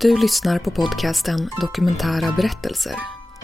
Du lyssnar på podcasten Dokumentära berättelser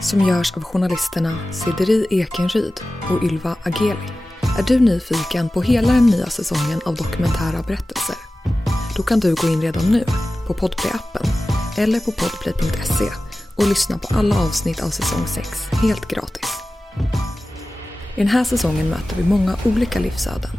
som görs av journalisterna Sideri Ekenryd och Ylva Ageli. Är du nyfiken på hela den nya säsongen av Dokumentära berättelser? Då kan du gå in redan nu på Podplay-appen eller på podplay.se och lyssna på alla avsnitt av säsong 6 helt gratis. I den här säsongen möter vi många olika livsöden.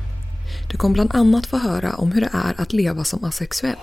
Du kommer bland annat få höra om hur det är att leva som asexuell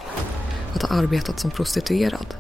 att ha arbetat som prostituerad,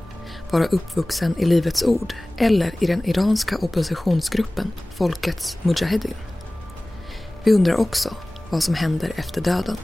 vara uppvuxen i Livets Ord eller i den iranska oppositionsgruppen Folkets Mujahedin. Vi undrar också vad som händer efter döden.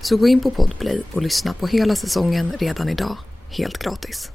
Så gå in på Podplay och lyssna på hela säsongen redan idag, helt gratis.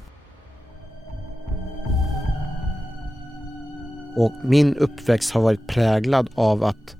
Och min uppväxt har varit präglad av att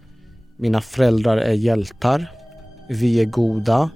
mina föräldrar är hjältar. Vi är goda.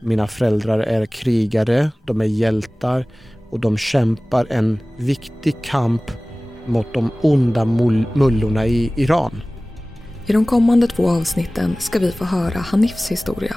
Mina föräldrar är krigare, de är hjältar och de kämpar en viktig kamp mot de onda mullorna i Iran. I de kommande två avsnitten ska vi få höra Hanifs historia.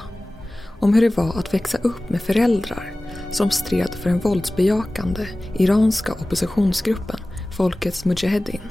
Om hur det var att växa upp med föräldrar som stred för den våldsbejakande iranska oppositionsgruppen Folkets Mujahedin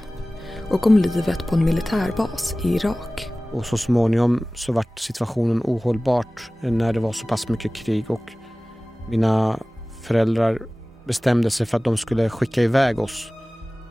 och om livet på en militärbas i Irak. Och så småningom så vart situationen ohållbart när det var så pass mycket krig och mina föräldrar bestämde sig för att de skulle skicka iväg oss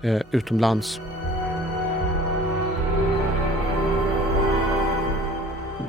eh, utomlands.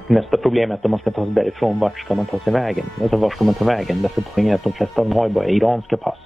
Nästa problem är att om man ska ta sig därifrån, vart ska man ta sig vägen? Alltså var ska man ta vägen? Därför poängen är att de flesta av dem har ju bara iranska pass.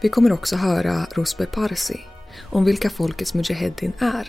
Vi kommer också höra Rosbe Parsi om vilka folkets mujahedin är,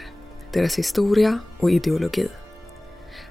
deras historia och ideologi.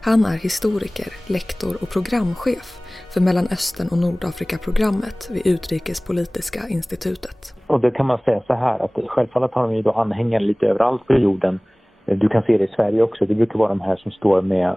Han är historiker, lektor och programchef för Mellanöstern och Nordafrika-programmet vid Utrikespolitiska institutet. Och det kan man säga så här att självfallet har de ju då anhängare lite överallt på jorden. Du kan se det i Sverige också. Det brukar vara de här som står med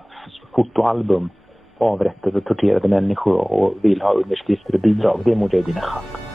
fotoalbum avrättade och torterade människor och vill ha underskrifter och bidrag. Det är Mujahedin Khalq.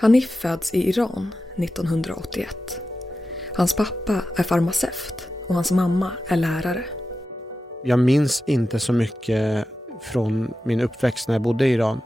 Hanif föds i Iran 1981. Hans pappa är farmaceut och hans mamma är lärare. Jag minns inte så mycket från min uppväxt när jag bodde i Iran.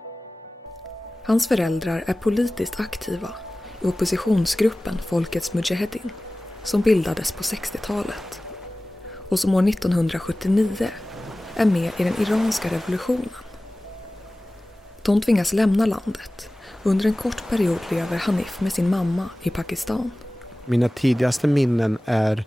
Hans föräldrar är politiskt aktiva i oppositionsgruppen Folkets Mujahedin som bildades på 60-talet och som år 1979 är med i den iranska revolutionen. De tvingas lämna landet under en kort period lever Hanif med sin mamma i Pakistan. Mina tidigaste minnen är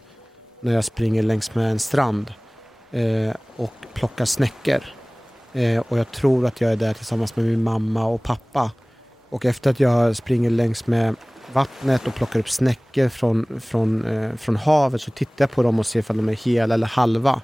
när jag springer längs med en strand eh, och plockar snäckor. Eh, och jag tror att jag är där tillsammans med min mamma och pappa. Och efter att jag springer längs med vattnet och plockar upp snäckor från, från, eh, från havet så tittar jag på dem och ser om de är hela eller halva.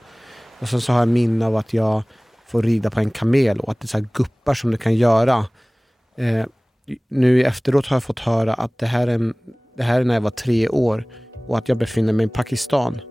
Och sen så har jag minne av att jag får rida på en kamel och att det är så guppar som det kan göra. Nu efteråt har jag fått höra att det här, är, det här är när jag var tre år och att jag befinner mig i Pakistan.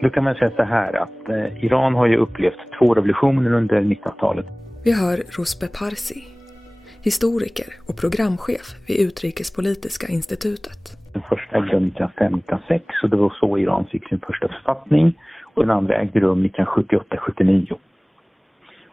Då kan man säga så här att eh, Iran har ju upplevt två revolutioner under 1900-talet. Vi hör Rosbe Parsi, historiker och programchef vid Utrikespolitiska institutet. Den första ägde rum 1956 och det var så Iran fick sin första författning och den andra ägde rum 1978-79.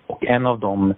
Och en av de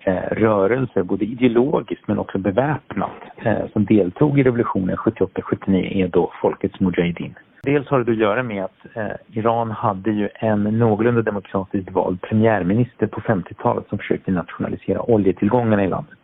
eh, rörelser, både ideologiskt men också beväpnat, eh, som deltog i revolutionen 78-79 är då Folkets Mujahedin. Dels har det att göra med att eh, Iran hade ju en någorlunda demokratiskt vald premiärminister på 50-talet som försökte nationalisera oljetillgångarna i landet.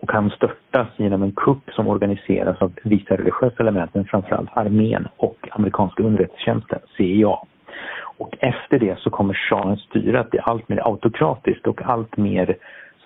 Och han störtas genom en kupp som organiseras av vissa religiösa element, men framförallt armén och amerikanska underrättelsetjänsten, CIA. Och efter det så kommer shahens styre att bli allt mer autokratiskt och allt mer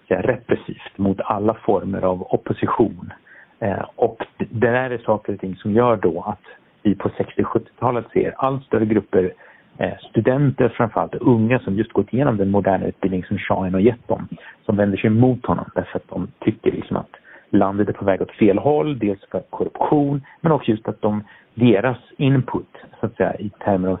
säga, repressivt mot alla former av opposition. Eh, och det där är saker och ting som gör då att vi på 60-70-talet ser allt större grupper eh, studenter framförallt, unga som just gått igenom den moderna utbildning som shahen har gett dem, som vänder sig emot honom därför att de tycker liksom att landet är på väg åt fel håll, dels för korruption, men också just att de, deras input, så att säga, i termer av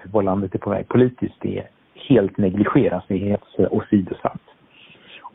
hur landet är på väg politiskt, det är helt negligeras, det är helt åsidosatt.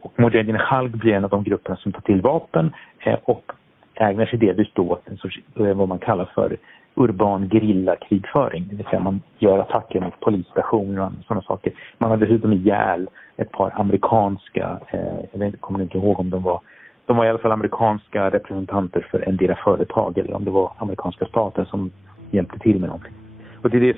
Och Mujahedin Khalq blir en av de grupperna som tar till vapen eh, och ägnar sig delvis då åt en sorts, eh, vad man kallar för urban grillakrigföring. Det vill säga man gör attacker mot polisstationer och sådana saker. Man hade dessutom ihjäl ett par amerikanska, eh, jag vet, kommer inte ihåg om de var de var i alla fall amerikanska representanter för en del företag eller om det var amerikanska staten som hjälpte till med någonting. Och det är det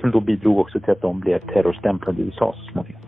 som då bidrog också till att de blev terrorstämplade i USA så småningom.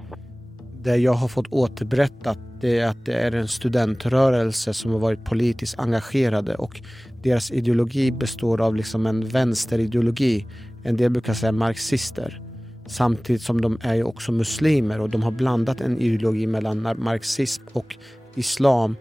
Det jag har fått återberättat det är att det är en studentrörelse som har varit politiskt engagerade och deras ideologi består av liksom en vänsterideologi. En del brukar säga marxister. Samtidigt som de är också muslimer och de har blandat en ideologi mellan marxism och islam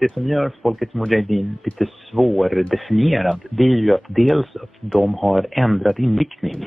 det som gör Folkets Mujahedin lite svårdefinierad det är ju att dels att de har ändrat inriktning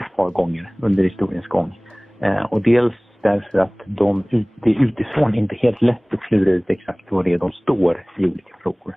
ett par gånger under historiens gång. Eh, och dels därför att de, det utifrån inte är helt lätt att klura ut exakt vad det är de står i olika frågor.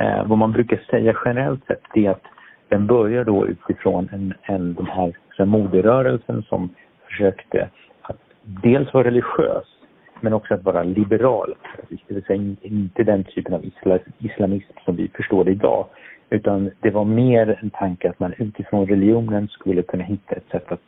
Eh, vad man brukar säga generellt sett är att den börjar då utifrån en, en, den här, moderrörelsen som försökte att dels vara religiös men också att vara liberal. Det vill säga inte den typen av islamism som vi förstår det idag. Utan det var mer en tanke att man utifrån religionen skulle kunna hitta ett sätt att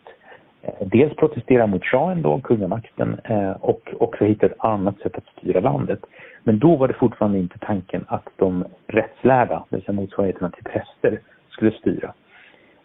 Eh, dels protestera mot shahen då, kungamakten, eh, och också hitta ett annat sätt att styra landet. Men då var det fortfarande inte tanken att de rättslärda, det vill säga motsvarigheterna till präster, skulle styra.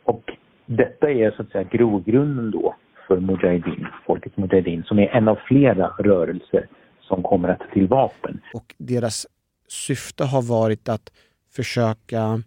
Och detta är så att säga grogrunden då för Mujahedin, folket Mujahedin, som är en av flera rörelser som kommer att ta till vapen. Och deras syfte har varit att försöka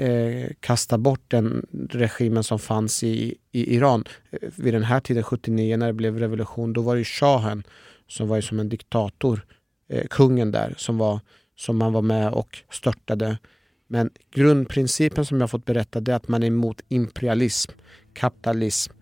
eh, kasta bort den regimen som fanns i, i Iran. Eh, vid den här tiden, 79, när det blev revolution, då var det shahen som var som en diktator, eh, kungen där, som, var, som man var med och störtade. Men grundprincipen som jag fått berätta är att man är emot imperialism, kapitalism,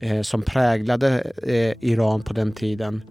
eh, som präglade eh, Iran på den tiden.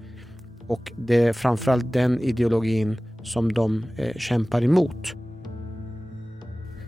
Och det är framförallt den ideologin som de eh, kämpar emot.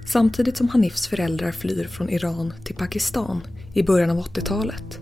Samtidigt som Hanifs föräldrar flyr från Iran till Pakistan i början av 80-talet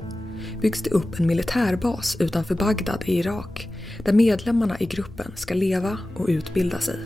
byggs det upp en militärbas utanför Bagdad i Irak där medlemmarna i gruppen ska leva och utbilda sig.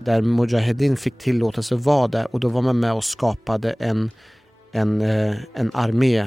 Där Mujahedin fick tillåtelse att vara där och då var man med och skapade en, en, eh, en armé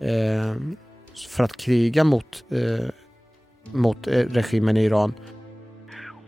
eh, för att kriga mot, eh, mot regimen i Iran.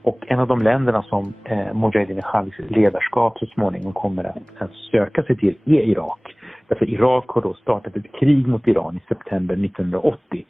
Och en av de länderna som eh, Mujahedin Khalis ledarskap så småningom kommer att, att söka sig till är Irak. Därför Irak har då startat ett krig mot Iran i september 1980.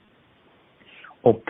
Och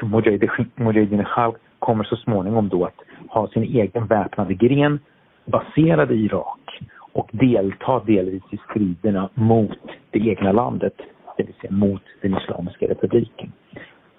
Mujahedin Khalq kommer så småningom då att ha sin egen väpnade gren baserad i Irak och delta delvis i striderna mot det egna landet det vill säga mot den Islamiska republiken.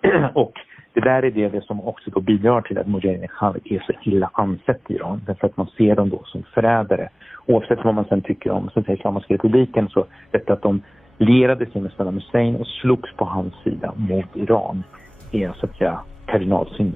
och det där är det, det som också då bidrar till att Mujahedin är så illa ansett i Iran. Därför att man ser dem då som förrädare. Oavsett vad man sen tycker om den Islamiska republiken så detta att de lierade sig med Saddam Hussein och slogs på hans sida mot Iran är så att säga kardinalsynd.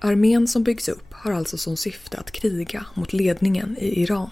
Armén som byggs upp har alltså som syfte att kriga mot ledningen i Iran.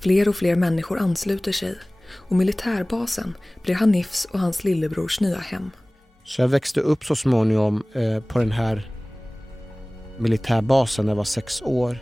Fler och fler människor ansluter sig och militärbasen blir Hanifs och hans lillebrors nya hem. Så jag växte upp så småningom eh, på den här militärbasen när jag var sex år.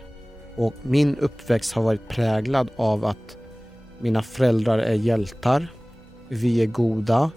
Och min uppväxt har varit präglad av att mina föräldrar är hjältar. Vi är goda.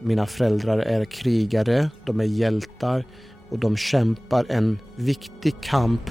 Mina föräldrar är krigare. De är hjältar och de kämpar en viktig kamp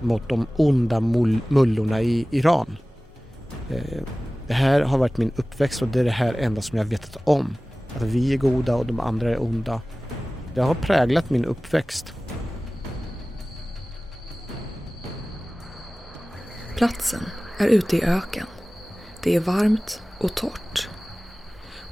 mot de onda mullorna i Iran. Eh, det här har varit min uppväxt och det är det här enda som jag vetat om. Att vi är goda och de andra är onda. Det har präglat min uppväxt. Platsen är ute i öken. Det är varmt och torrt.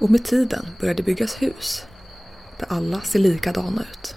Och med tiden börjar det byggas hus. Där alla ser likadana ut.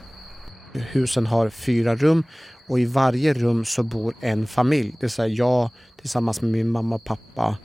Husen har fyra rum och i varje rum så bor en familj. Det vill säga jag tillsammans med min mamma och pappa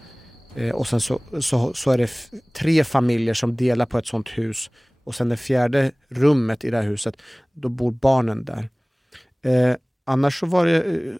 Eh, och sen så, så, så är det tre familjer som delar på ett sånt hus. Och sen det fjärde rummet i det här huset, då bor barnen där. Eh, annars så var det, eh,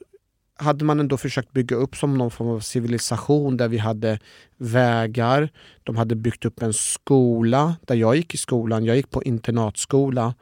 hade man ändå försökt bygga upp som någon form av civilisation där vi hade vägar. De hade byggt upp en skola där jag gick i skolan. Jag gick på internatskola.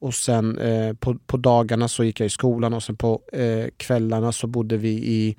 Och sen eh, på, på dagarna så gick jag i skolan och sen på eh, kvällarna så bodde vi i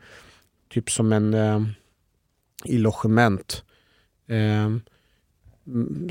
typ som en eh, i logement. Eh,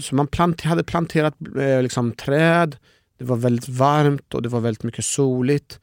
så man plant, hade planterat eh, liksom, träd, det var väldigt varmt och det var väldigt mycket soligt.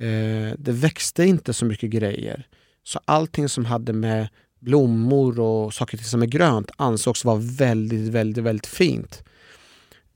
Eh, det växte inte så mycket grejer. Så allting som hade med blommor och saker som är grönt ansågs vara väldigt, väldigt, väldigt fint.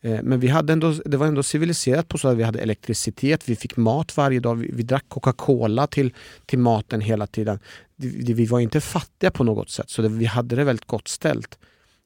Eh, men vi hade ändå, det var ändå civiliserat på så att vi hade elektricitet, vi fick mat varje dag, vi, vi drack Coca-Cola till, till maten hela tiden. Vi, vi var inte fattiga på något sätt, så det, vi hade det väldigt gott ställt.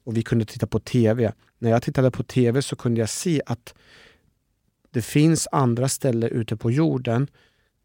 Och vi kunde titta på TV. När jag tittade på TV så kunde jag se att det finns andra ställen ute på jorden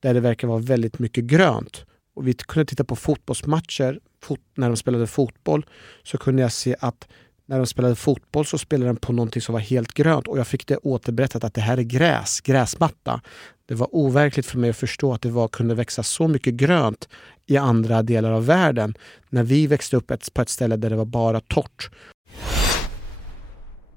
där det verkar vara väldigt mycket grönt. Och vi kunde titta på fotbollsmatcher, fot när de spelade fotboll, så kunde jag se att när de spelade fotboll så spelade de på någonting som var helt grönt och jag fick det återberättat att det här är gräs, gräsmatta. Det var overkligt för mig att förstå att det var, kunde växa så mycket grönt i andra delar av världen när vi växte upp ett, på ett ställe där det var bara torrt.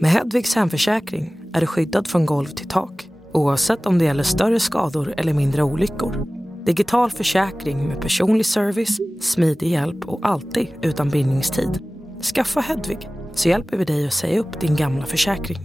Med Hedvigs hemförsäkring är du skyddad från golv till tak oavsett om det gäller större skador eller mindre olyckor. Digital försäkring med personlig service, smidig hjälp och alltid utan bindningstid. Skaffa Hedvig så hjälper vi dig att säga upp din gamla försäkring.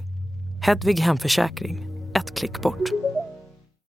Hedvig Hemförsäkring, ett klick bort.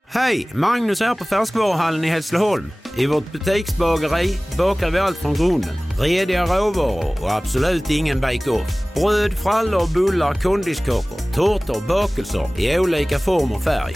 Hej! Magnus här på Färskvaruhallen i Hässleholm. I vårt butiksbageri bakar vi allt från grunden. Rediga råvaror och absolut ingen bake-off. Bröd, frallor, bullar, kondiskakor, tårtor, bakelser i olika form och färg.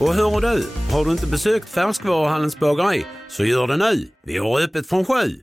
Och hör du, har du inte besökt Färskvaruhallens bageri så gör det nu. Vi har öppet från sju.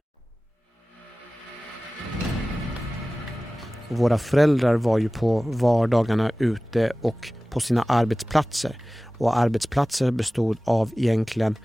Våra föräldrar var ju på vardagarna ute och på sina arbetsplatser. Och arbetsplatser bestod av egentligen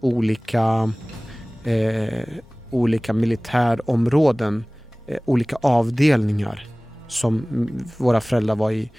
olika, eh, olika militärområden, eh, olika avdelningar som våra föräldrar var i.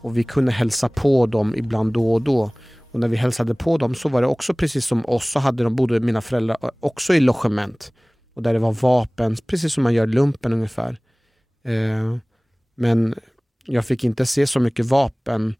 Och vi kunde hälsa på dem ibland då och då. Och när vi hälsade på dem så var det också precis som oss så hade de, bodde mina föräldrar eh, också i logement. Och där det var vapen, precis som man gör lumpen ungefär. Eh, men jag fick inte se så mycket vapen.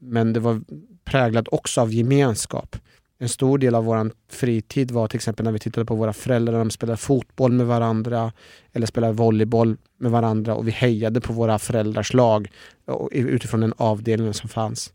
Men det var präglat också av gemenskap. En stor del av vår fritid var till exempel när vi tittade på våra föräldrar när de spelade fotboll med varandra eller spelade volleyboll med varandra och vi hejade på våra föräldrars lag eh, utifrån den avdelningen som fanns.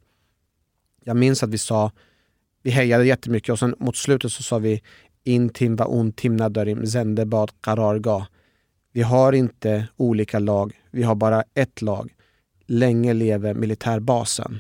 Jag minns att vi sa, vi hejade jättemycket och sen mot slutet så sa vi Intim va untim nadarim zendebad qararga. Vi har inte olika lag, vi har bara ett lag. Länge leve militärbasen.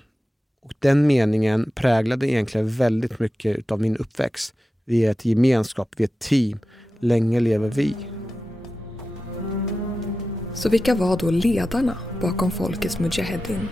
Och den meningen präglade egentligen väldigt mycket av min uppväxt. Vi är ett gemenskap, vi är ett team. Länge lever vi. Så vilka var då ledarna bakom Folkets Mujahedin?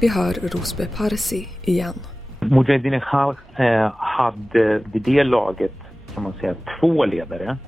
Vi hör Rosbe Parsi igen. Mujahedin Khalq eh, hade vid det laget kan man säga två ledare.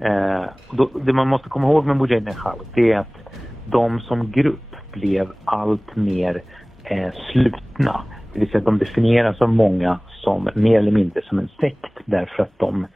Eh, då, det man måste komma ihåg med Mujahedin Khalq det är att de som grupp blev allt mer eh, slutna. Det vill säga att de definieras av många som mer eller mindre som en sekt därför att de,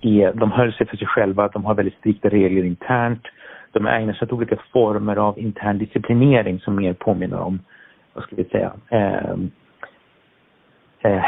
är, de höll sig för sig själva, de har väldigt strikta regler internt. De ägnar sig åt olika former av intern disciplinering som mer påminner om, vad ska vi säga, eh, eh,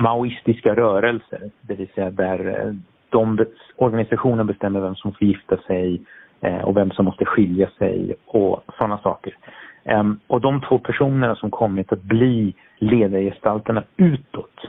maoistiska rörelser. Det vill säga där eh, de, organisationen bestämmer vem som får gifta sig eh, och vem som måste skilja sig och sådana saker. Eh, och de två personerna som kommit att bli ledargestalterna utåt,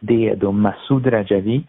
det är då Masoud Rajavi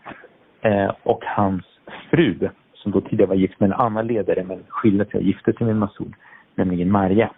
eh, och hans fru, som då tidigare var gift med en annan ledare men skilde sig och gifte sig med Masoud, nämligen Marja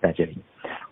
Rajavi.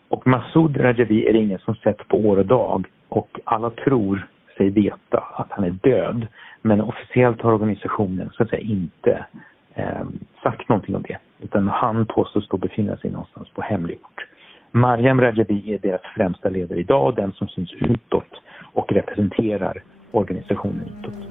Och Masoud Rajavi är det ingen som sett på år och dag och alla tror sig veta att han är död. Men officiellt har organisationen så att säga inte eh, sagt någonting om det. Utan han påstås då befinna sig någonstans på hemlig ort. Mariam Rajavi är deras främsta ledare idag den som syns utåt och representerar organisationen utåt.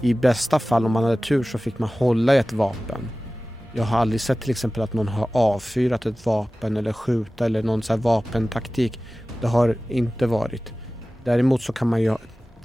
I bästa fall om man hade tur så fick man hålla i ett vapen. Jag har aldrig sett till exempel att någon har avfyrat ett vapen eller skjuta eller någon så här vapentaktik. Det har inte varit. Däremot så kan man ju,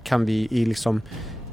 kan vi i liksom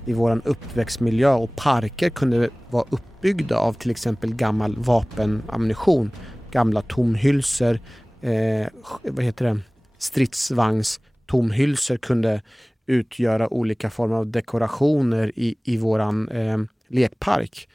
i våran uppväxtmiljö och parker kunde vara uppbyggda av till exempel gammal vapenammunition. Gamla tomhylsor, eh, vad heter det, stridsvagns tomhylsor kunde utgöra olika former av dekorationer i, i våran eh, lekpark.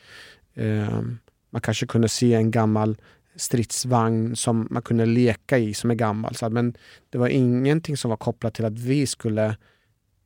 Eh, man kanske kunde se en gammal stridsvagn som man kunde leka i som är gammal. Så, men det var ingenting som var kopplat till att vi skulle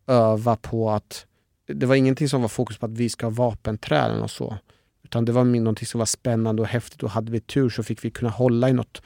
öva på att... Det var ingenting som var fokus på att vi ska ha vapenträden och så. Utan det var någonting som var spännande och häftigt och hade vi tur så fick vi kunna hålla i något,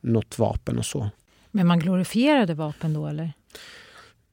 något vapen och så. Men man glorifierade vapen då eller?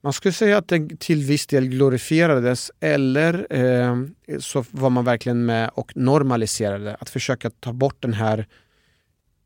Man skulle säga att det till viss del glorifierades eller eh, så var man verkligen med och normaliserade. Att försöka ta bort den här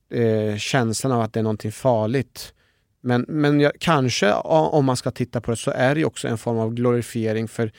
eh, känslan av att det är någonting farligt. Men, men jag, kanske om man ska titta på det så är det också en form av glorifiering för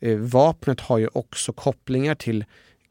eh, vapnet har ju också kopplingar till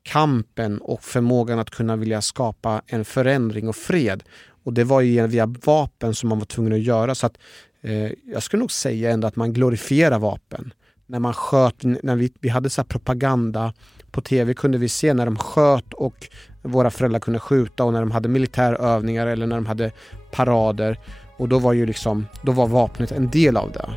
kampen och förmågan att kunna vilja skapa en förändring och fred. Och det var ju via vapen som man var tvungen att göra. Så att, eh, jag skulle nog säga ändå att man glorifierar vapen. När man sköt, när vi, vi hade så propaganda på tv kunde vi se när de sköt och våra föräldrar kunde skjuta och när de hade militärövningar eller när de hade parader. Och då var ju liksom, då var vapnet en del av det.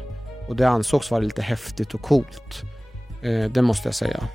Och det ansågs vara lite häftigt och coolt. Eh, det måste jag säga.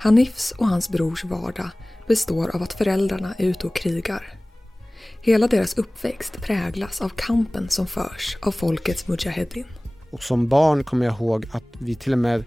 Hanifs och hans brors vardag består av att föräldrarna är ute och krigar. Hela deras uppväxt präglas av kampen som förs av folkets mujahedin. Och som barn kommer jag ihåg att vi till och med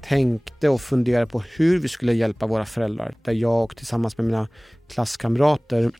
tänkte och funderade på hur vi skulle hjälpa våra föräldrar. Där jag och tillsammans med mina klasskamrater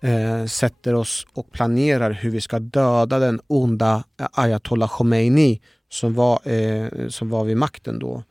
eh, sätter oss och planerar hur vi ska döda den onda eh, ayatollah Khomeini som var, eh, som var vid makten då.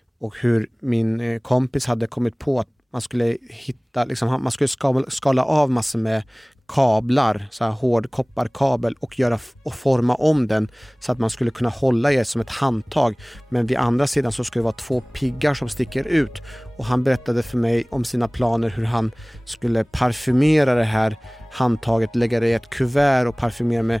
Och hur min eh, kompis hade kommit på att man skulle hitta, liksom, man skulle skala, skala av massor med kablar, så här hård kopparkabel och, göra, och forma om den så att man skulle kunna hålla i som ett handtag. Men vid andra sidan så skulle det vara två piggar som sticker ut. Och han berättade för mig om sina planer hur han skulle parfymera det här handtaget, lägga det i ett kuvert och parfymera med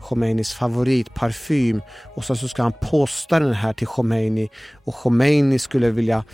Khomeinis favoritparfym. Och sen så ska han posta den här till Khomeini och Khomeini skulle vilja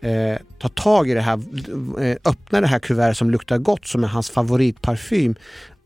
eh, ta tag i det här, eh, öppna det här kuvertet som luktar gott som är hans favoritparfym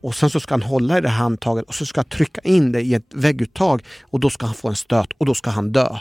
och sen så ska han hålla i det handtaget och så ska han trycka in det i ett vägguttag och då ska han få en stöt och då ska han dö.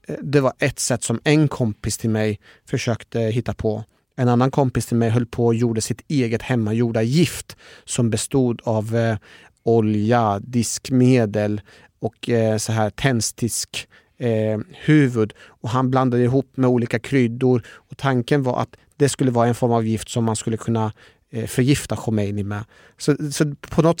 Eh, det var ett sätt som en kompis till mig försökte hitta på. En annan kompis till mig höll på och gjorde sitt eget hemmagjorda gift som bestod av eh, olja, diskmedel och eh, så här tändstick eh, huvud och han blandade ihop med olika kryddor. Och Tanken var att det skulle vara en form av gift som man skulle kunna eh, förgifta Khomeini med. Så, så, på något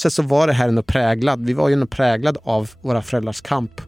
sätt så var det här ändå präglad. Vi var ju ändå präglad av våra föräldrars kamp.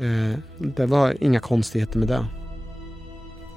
Eh, det var inga konstigheter med det.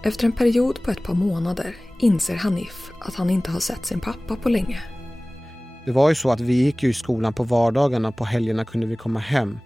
Efter en period på ett par månader inser Hanif att han inte har sett sin pappa på länge. Det var ju så att vi gick ju i skolan på vardagarna, på helgerna kunde vi komma hem.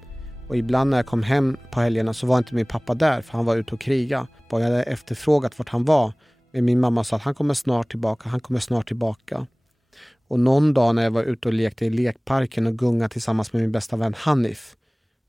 Och ibland när jag kom hem på helgerna så var inte min pappa där för han var ute och kriga. Jag hade efterfrågat vart han var. Men min mamma sa att han kommer snart tillbaka, han kommer snart tillbaka. Och någon dag när jag var ute och lekte i lekparken och gungade tillsammans med min bästa vän Hanif.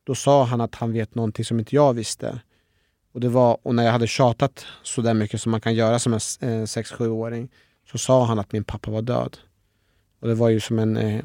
Då sa han att han vet någonting som inte jag visste. Och, det var, och när jag hade tjatat så där mycket som man kan göra som en eh, 6-7-åring så sa han att min pappa var död. Och det var ju som en eh,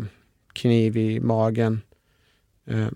kniv i magen. Eh,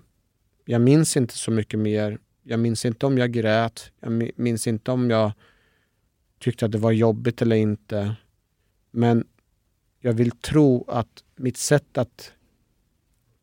jag minns inte så mycket mer. Jag minns inte om jag grät. Jag minns inte om jag tyckte att det var jobbigt eller inte. Men jag vill tro att mitt sätt att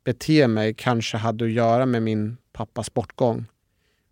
bete mig kanske hade att göra med min pappas bortgång.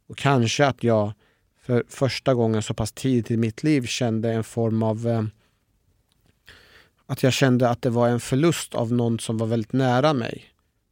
Och kanske att jag för första gången så pass tidigt i mitt liv kände en form av eh, att jag kände att det var en förlust av någon som var väldigt nära mig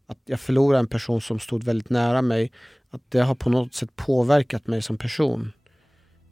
att jag förlorade en person som stod väldigt nära mig, att det har på något sätt påverkat mig som person.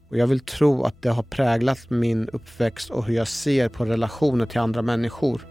Och jag vill tro att det har präglat min uppväxt och hur jag ser på relationer till andra människor.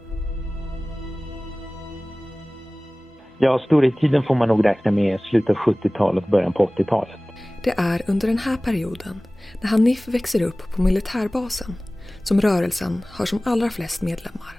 Ja, storhetstiden får man nog räkna med slutet av 70-talet och början på 80-talet. Det är under den här perioden, när Hanif växer upp på militärbasen, som rörelsen har som allra flest medlemmar.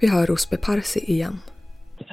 Vi hör Ruspe Parsi igen.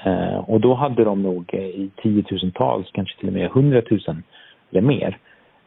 Eh, och då hade de nog eh, i tiotusentals, kanske till och med hundratusen eller mer.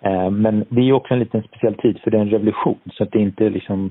Eh, men det är också en liten speciell tid för det är en revolution så att det inte liksom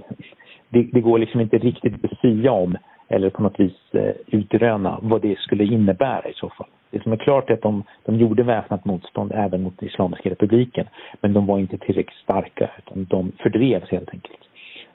det, det går liksom inte riktigt att sia om eller på något vis eh, utröna vad det skulle innebära i så fall. Det som är klart är att de, de gjorde väpnat motstånd även mot Islamiska republiken men de var inte tillräckligt starka utan de fördrevs helt enkelt.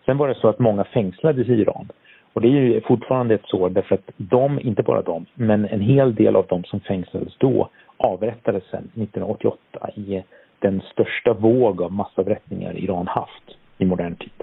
Sen var det så att många fängslades i Iran och det är ju fortfarande ett sår därför att de, inte bara de, men en hel del av de som fängslades då avrättades sedan 1988 i den största våg av massavrättningar Iran haft i modern tid.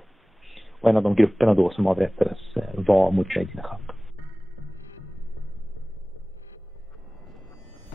Och en av de grupperna då som avrättades eh, var Mujahedin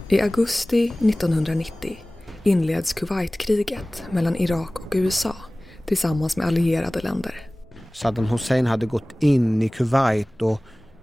I augusti 1990 inleds Kuwaitkriget mellan Irak och USA tillsammans med allierade länder. Saddam Hussein hade gått in i Kuwait och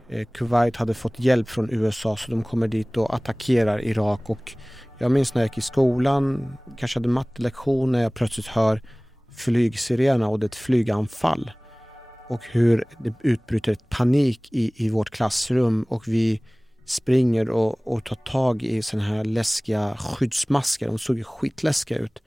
eh, Kuwait hade fått hjälp från USA så de kommer dit och attackerar Irak och jag minns när jag gick i skolan, kanske hade mattelektion när jag plötsligt hör flygsirenerna och det är ett flyganfall. Och hur det utbryter ett panik i, i vårt klassrum och vi springer och, och tar tag i sådana här läskiga skyddsmasker. De såg ju skitläskiga ut.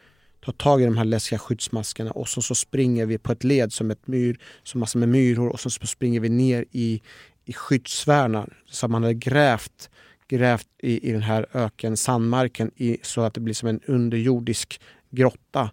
Tar tag i de här läskiga skyddsmaskerna och så, så springer vi på ett led som ett myr, som massor med myror och så springer vi ner i, i skyddsvärnar som man hade grävt grävt i, i den här öken, sandmarken i, så att det blir som en underjordisk grotta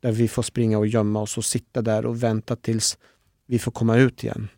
där vi får springa och gömma oss och sitta där och vänta tills vi får komma ut igen.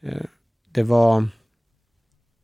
Eh, det var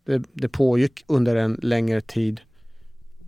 det, det pågick under en längre tid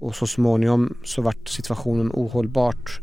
och så småningom så vart situationen ohållbart.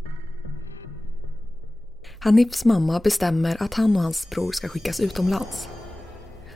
Hanifs mamma bestämmer att han och hans bror ska skickas utomlands.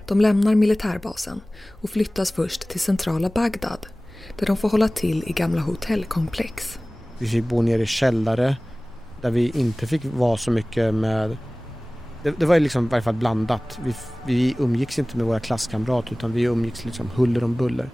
De lämnar militärbasen och flyttas först till centrala Bagdad där de får hålla till i gamla hotellkomplex. Vi fick bo nere i källare där vi inte fick vara så mycket med det, det var liksom i varje fall blandat. Vi, vi umgicks inte med våra klasskamrater utan vi umgicks liksom huller om buller.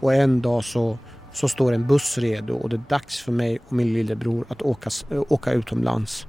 Och en dag så, så står en buss redo och det är dags för mig och min lillebror att åka, eh, åka utomlands.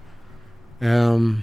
Um,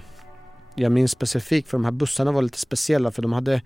jag minns specifikt för de här bussarna var lite speciella för de hade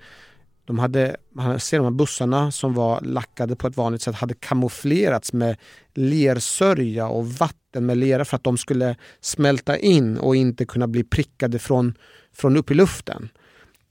de hade, man ser de här bussarna som var lackade på ett vanligt sätt hade kamouflerats med lersörja och vatten med lera för att de skulle smälta in och inte kunna bli prickade från, från upp i luften.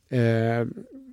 Eh,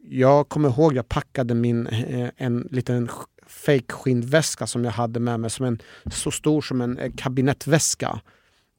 jag kommer ihåg jag packade min, eh, en liten fake skinnväska som jag hade med mig som en så stor som en eh, kabinettväska.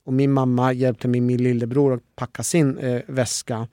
Och min mamma hjälpte min, min lillebror att packa sin eh, väska.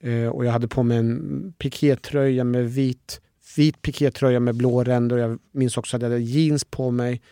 Eh, och jag hade på mig en pikétröja med vit, vit pikétröja med blå ränder. Jag minns också att jag hade jeans på mig.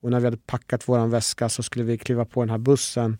Och när vi hade packat vår väska så skulle vi kliva på den här bussen.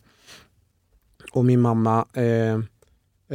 Och min mamma eh,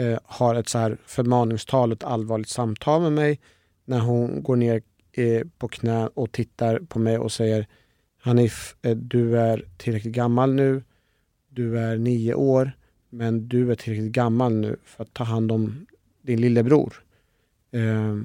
eh, har ett så här förmaningstal, ett allvarligt samtal med mig när hon går ner Eh, på knä och tittar på mig och säger Hanif, eh, du är tillräckligt gammal nu. Du är nio år, men du är tillräckligt gammal nu för att ta hand om din lillebror. Eh,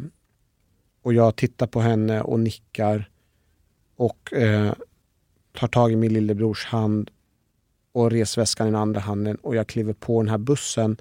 och jag tittar på henne och nickar och eh, tar tag i min lillebrors hand och resväskan i den andra handen och jag kliver på den här bussen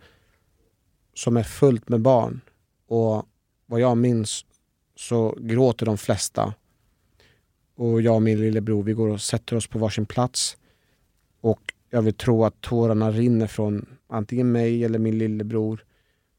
som är fullt med barn. Och vad jag minns så gråter de flesta. Och jag och min lillebror vi går och sätter oss på varsin plats. Och jag vill tro att tårarna rinner från antingen mig eller min lillebror.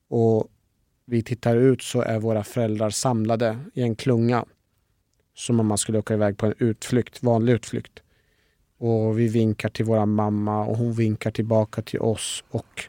Och vi tittar ut så är våra föräldrar samlade i en klunga. Som om man skulle åka iväg på en utflykt, vanlig utflykt. Och vi vinkar till vår mamma och hon vinkar tillbaka till oss. Och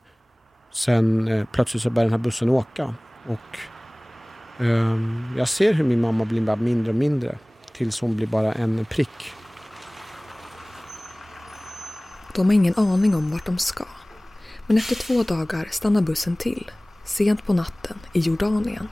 sen eh, plötsligt så börjar den här bussen åka. Och jag ser hur min mamma blir bara mindre och mindre. Tills hon blir bara en prick de har ingen aning om vart de ska. Men efter två dagar stannar bussen till, sent på natten i Jordanien.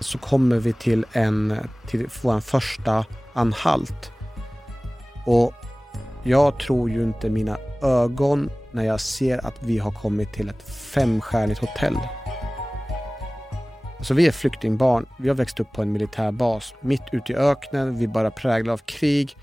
Så kommer vi till, en, till vår första anhalt. Och jag tror ju inte mina ögon när jag ser att vi har kommit till ett femstjärnigt hotell. Alltså vi är flyktingbarn. Vi har växt upp på en militärbas mitt ute i öknen. Vi är bara präglade av krig.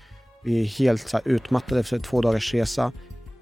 Vi är helt så utmattade efter två dagars resa.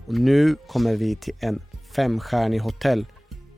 Och nu kommer vi till en femstjärnig hotell.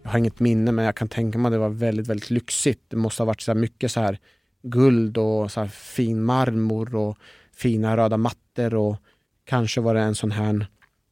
Jag har inget minne men jag kan tänka mig att det var väldigt, väldigt lyxigt. Det måste ha varit så mycket så här guld och så fin marmor och fina röda mattor och kanske var det en sån här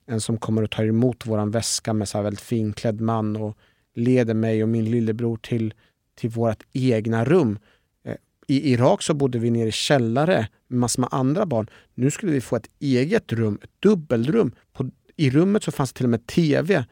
en som kommer och tar emot våran väska med så här väldigt finklädd man och leder mig och min lillebror till till vårt egna rum. Eh, I Irak så bodde vi nere i källare med massor med andra barn. Nu skulle vi få ett eget rum, ett dubbelrum. På, I rummet så fanns det till och med TV.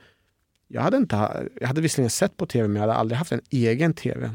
Jag hade, inte, jag hade visserligen sett på TV men jag hade aldrig haft en egen TV.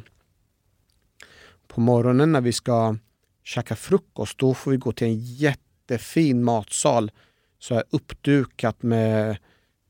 På morgonen när vi ska käka frukost, då får vi gå till en jättefin matsal. Så här uppdukat med,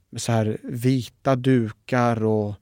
med så här vita dukar och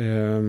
eh,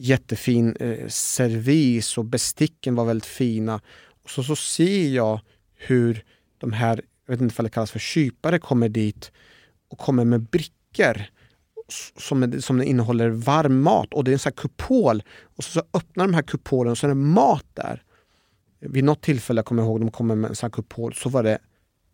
jättefin eh, servis och besticken var väldigt fina. Och så, så ser jag hur de här, jag vet inte om det kallas för kypare, kommer dit och kommer med brickor som, som innehåller varm mat och det är en sån här kupol. Och så, så öppnar de här kupolen och så är det mat där. Vid något tillfälle, jag kommer ihåg, de kommer med en sån här kupol, så var det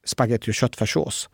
spagetti och köttfärssås.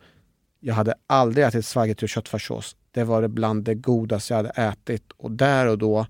Jag hade aldrig ätit spagetti och köttfärssås. Det var det bland det godaste jag hade ätit och där och då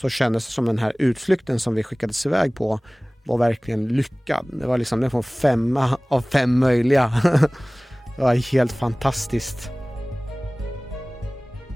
så kändes det som den här utflykten som vi skickades iväg på var verkligen lyckad. Det var liksom, den får femma av fem möjliga. det var helt fantastiskt.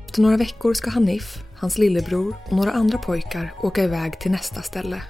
Efter några veckor ska Hanif, hans lillebror och några andra pojkar åka iväg till nästa ställe.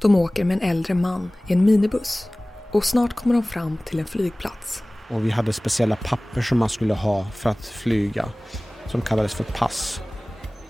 De åker med en äldre man i en minibuss och snart kommer de fram till en flygplats. Och vi hade speciella papper som man skulle ha för att flyga som kallades för pass.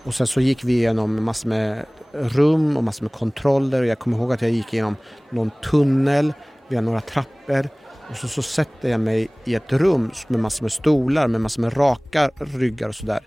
Och sen så gick vi igenom massor med rum och massor med kontroller och jag kommer ihåg att jag gick igenom någon tunnel via några trappor och så, så sätter jag mig i ett rum med massor med stolar med massor med raka ryggar och sådär.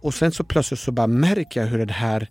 Och sen så plötsligt så bara märker jag hur det här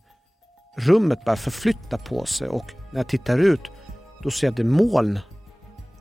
rummet bara förflyttar på sig och när jag tittar ut då ser jag att det är moln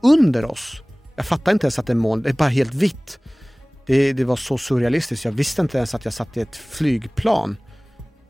under oss. Jag fattar inte ens att det är moln, det är bara helt vitt. Det, det var så surrealistiskt. Jag visste inte ens att jag satt i ett flygplan.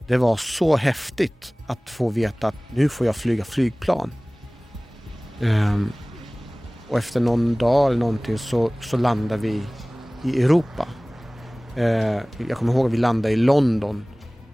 Det var så häftigt att få veta att nu får jag flyga flygplan. Um, och efter någon dag eller någonting så, så landade vi i Europa. Uh, jag kommer ihåg att vi landade i London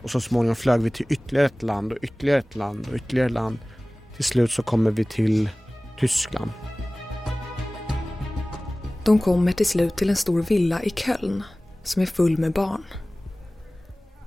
och så småningom flög vi till ytterligare ett land och ytterligare ett land och ytterligare ett land. Till slut så kommer vi till Tyskland. De kommer till slut till en stor villa i Köln som är full med barn.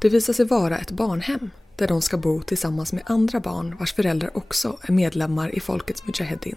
Det visar sig vara ett barnhem där de ska bo tillsammans med andra barn vars föräldrar också är medlemmar i Folkets Mujahedin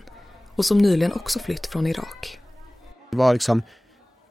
och som nyligen också flytt från Irak. Det var liksom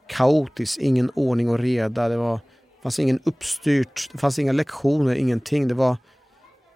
kaotiskt, ingen ordning och reda. Det var, fanns ingen uppstyrt, det fanns inga lektioner, ingenting. Det var,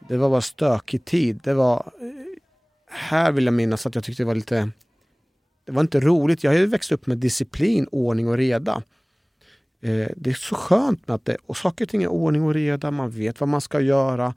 det var bara stökig tid. Det var, eh, här vill jag minnas att jag tyckte det var lite det var inte roligt. Jag har ju växt upp med disciplin, ordning och reda. Eh, det är så skönt med att det, och saker och ting är ordning och reda. Man vet vad man ska göra.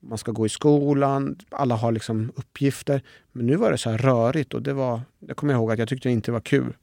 Man ska gå i skolan. Alla har liksom uppgifter. Men nu var det så här rörigt och det var, jag kommer ihåg att jag tyckte det inte var kul.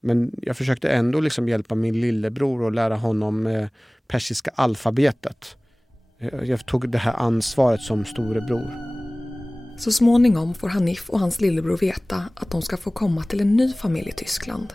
Men jag försökte ändå liksom hjälpa min lillebror och lära honom eh, persiska alfabetet. Eh, jag tog det här ansvaret som storebror. Så småningom får Hanif och hans lillebror veta att de ska få komma till en ny familj i Tyskland.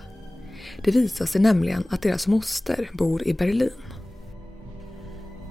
Det visar sig nämligen att deras moster bor i Berlin.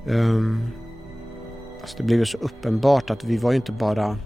Um, alltså det blev ju så uppenbart att vi var ju inte bara...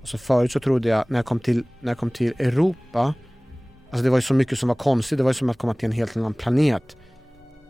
Alltså förut så trodde jag, när jag kom till, när jag kom till Europa, alltså det var ju så mycket som var konstigt. Det var ju som att komma till en helt annan planet.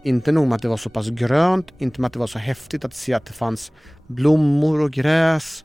Inte nog med att det var så pass grönt, inte med att det var så häftigt att se att det fanns blommor och gräs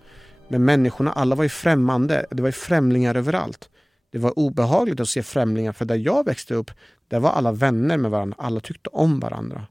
men människorna, alla var ju främmande. Det var ju främlingar överallt. Det var obehagligt att se främlingar för där jag växte upp, där var alla vänner med varandra. Alla tyckte om varandra.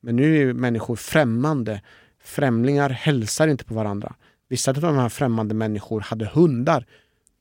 Men nu är människor främmande. Främlingar hälsar inte på varandra. Vissa av de här främmande människor hade hundar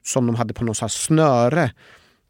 som de hade på något snöre.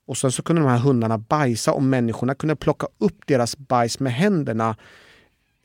Och sen så kunde de här hundarna bajsa och människorna kunde plocka upp deras bajs med händerna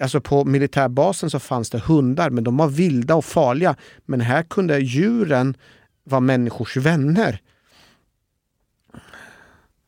Alltså på militärbasen så fanns det hundar, men de var vilda och farliga. Men här kunde djuren vara människors vänner.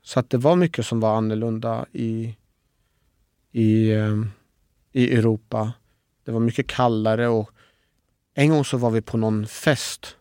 Så att det var mycket som var annorlunda i, i, ehm, i Europa. Det var mycket kallare och en gång så var vi på någon fest.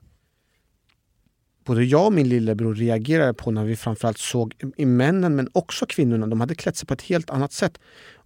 Både jag och min lillebror reagerade på när vi framförallt såg i männen men också kvinnorna. De hade klätt sig på ett helt annat sätt.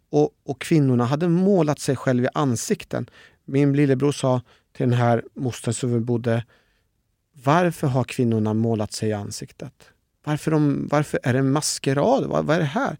Och, och kvinnorna hade målat sig själva i ansikten. Min lillebror sa till den här mostern som vi bodde Varför har kvinnorna målat sig i ansiktet? Varför, de, varför är det en maskerad? Vad, vad är det här?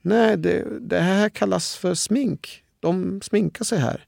Nej, det, det här kallas för smink. De sminkar sig här.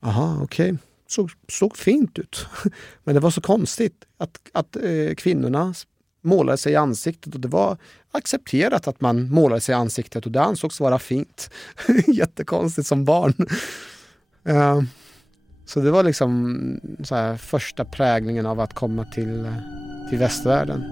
Aha, okej. Okay. Såg, såg fint ut. Men det var så konstigt att, att eh, kvinnorna målade sig i ansiktet och det var accepterat att man målade sig i ansiktet och det ansågs vara fint. Jättekonstigt som barn. Uh, så det var liksom första präglingen av att komma till, till västvärlden.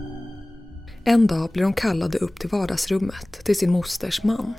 En dag blir de kallade upp till vardagsrummet till sin mosters man.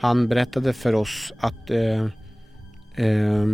Han berättade för oss att, eh, eh,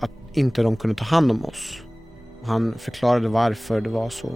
att inte de kunde ta hand om oss. Han förklarade varför det var så.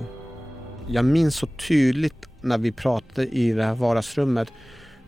Jag minns så tydligt när vi pratade i det här vardagsrummet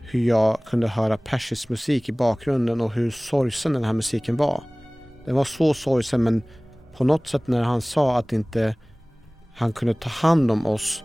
hur jag kunde höra persisk musik i bakgrunden och hur sorgsen den här musiken var. Den var så sorgsen men på något sätt när han sa att inte han kunde ta hand om oss.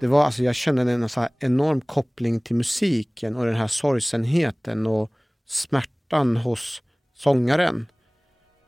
Det var alltså, jag kände en så enorm koppling till musiken och den här sorgsenheten och smärtan hos sångaren.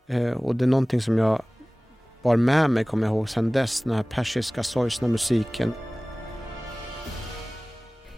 Eh, och det är någonting som jag bar med mig, kommer jag ihåg, sen dess. Den här persiska sorgsna musiken.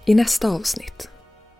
I nästa avsnitt.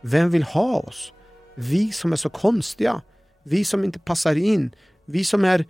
Vem vill ha oss? Vi som är så konstiga. Vi som inte passar in. Vi som är,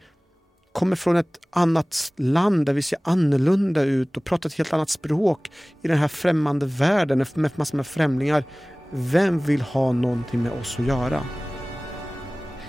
kommer från ett annat land där vi ser annorlunda ut och pratar ett helt annat språk i den här främmande världen med massor med främlingar. Vem vill ha någonting med oss att göra?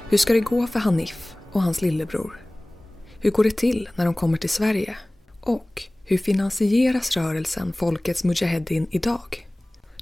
Hur ska det gå för Hanif och hans lillebror? Hur går det till när de kommer till Sverige? Och hur finansieras rörelsen Folkets Mujaheddin idag?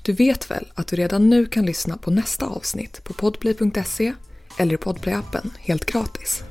Du vet väl att du redan nu kan lyssna på nästa avsnitt på podplay.se eller i Podplay-appen helt gratis.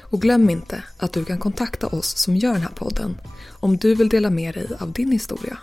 Och glöm inte att du kan kontakta oss som gör den här podden om du vill dela med dig av din historia.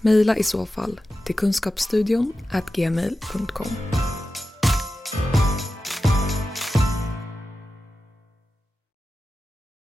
Maila i så fall till kunskapsstudion gmail.com.